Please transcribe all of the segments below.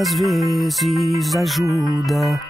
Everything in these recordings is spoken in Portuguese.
às vezes ajuda.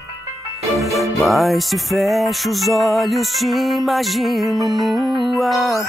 Mas se fecho os olhos, te imagino nua.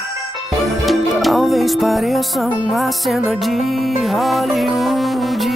Talvez pareça uma cena de Hollywood.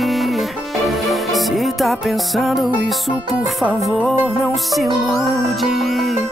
Se tá pensando isso, por favor, não se ilude.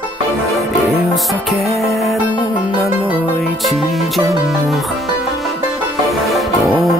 Eu só quero uma noite de amor.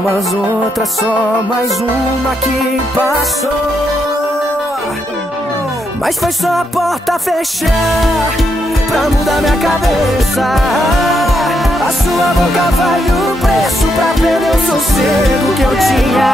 Como as outras, só mais uma que passou. Mas foi só a porta fechar pra mudar minha cabeça. A sua boca vale o preço pra perder o sossego que eu tinha.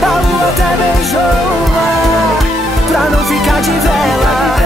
A lua até beijou o pra não ficar de vela.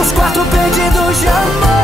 Os quatro pedidos de amor,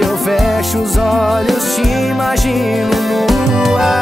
se eu fecho os olhos, te imagino nua.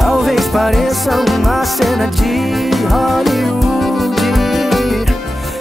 Talvez pareça uma cena de Hollywood.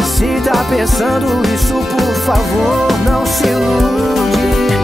Se tá pensando isso, por favor, não se ilude.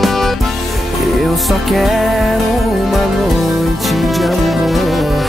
Eu só quero uma noite de amor.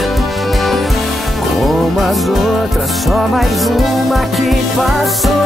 Como as outras, só mais uma que passou.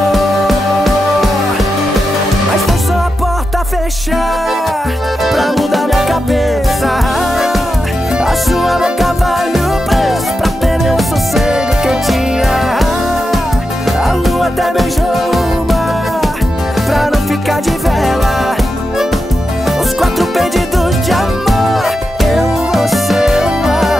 até beijou.